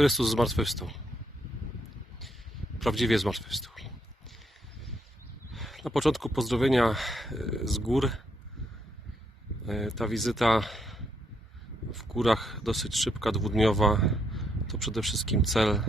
Chrystus zmartwychwstał. Prawdziwie zmartwychwstał. Na początku pozdrowienia e, z gór. E, Ta wizyta w górach dosyć szybka, dwudniowa. To przede wszystkim cel,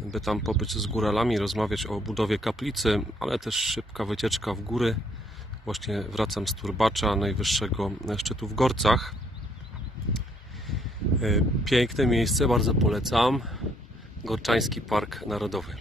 by tam pobyć z góralami, rozmawiać o budowie kaplicy, ale też szybka wycieczka w góry. Właśnie wracam z Turbacza, najwyższego szczytu w Gorcach. E, Piękne miejsce, bardzo polecam. Gorczański Park Narodowy. E,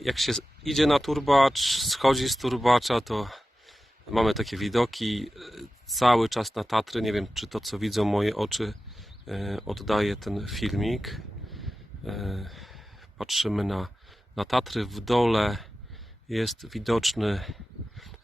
Jak się idzie na Turbacz, schodzi z Turbacza, to mamy takie widoki. e, Cały czas na Tatry. Nie wiem, czy to, co widzą moje oczy, oddaje ten filmik. Patrzymy na, na Tatry. W dole jest widoczny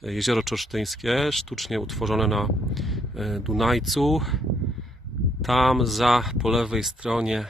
jezioro Czorsztyńskie, sztucznie utworzone na Dunajcu. Tam za, po lewej stronie,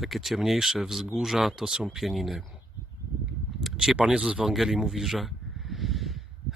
takie ciemniejsze wzgórza, to są pieniny. Dzisiaj Pan Jezus w Ewangelii mówi, że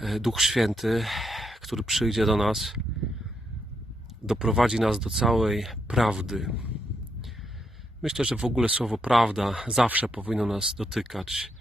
e, Duch Święty, który przyjdzie do nas, doprowadzi nas do całej prawdy. Myślę, że w ogóle słowo prawda zawsze powinno nas dotykać,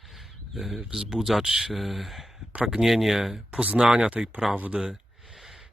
e, wzbudzać e, pragnienie poznania tej prawdy,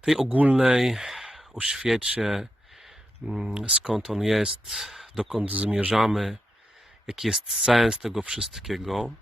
tej ogólnej o świecie, skąd on jest, dokąd zmierzamy, jaki jest sens tego wszystkiego,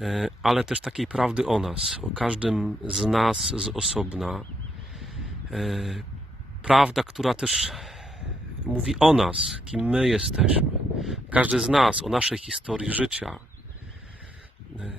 e, ale też takiej prawdy o nas, o każdym z nas z osobna. E, Prawda, która też mówi o nas, kim my jesteśmy. Każdy z nas, o naszej historii życia. E,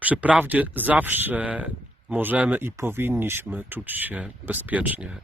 Przy prawdzie zawsze możemy i powinniśmy czuć się bezpiecznie.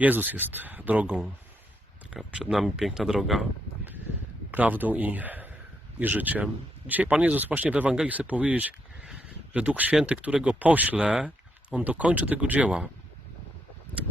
Jezus jest drogą. Taka przed nami piękna droga, prawdą i, i życiem. Dzisiaj Pan Jezus właśnie w Ewangelii chce powiedzieć, że Duch Święty, którego pośle, On dokończy tego dzieła.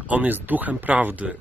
On jest duchem prawdy.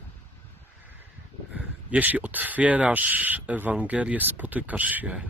Jeśli otwierasz Ewangelię, spotykasz się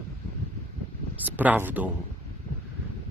z prawdą.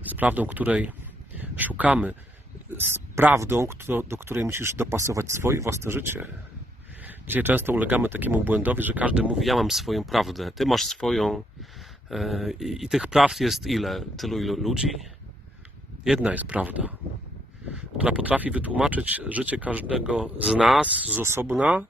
Z prawdą, której szukamy. Z prawdą, do której musisz dopasować swoje własne życie. Dzisiaj często ulegamy takiemu błędowi, że każdy mówi: Ja mam swoją prawdę, ty masz swoją. e, I, tych prawd jest ile? Tylu ilu ludzi? Jedna jest prawda, która potrafi wytłumaczyć życie każdego z nas z osobna,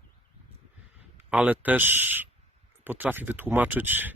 ale też potrafi wytłumaczyć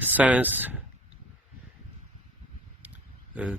sens y,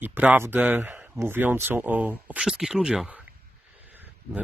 i prawdę mówiącą o, o wszystkich ludziach,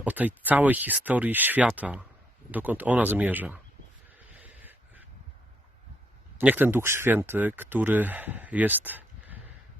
o tej całej historii świata, dokąd ona zmierza. Niech ten Duch Święty, który jest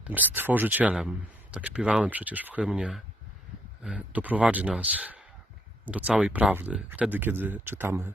tym stworzycielem, tak śpiewamy przecież w hymnie, y, doprowadzi nas do całej prawdy. Wtedy, kiedy czytamy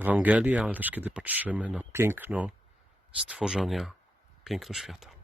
Ewangelię, ale też kiedy patrzymy na piękno stworzenia, piękno świata.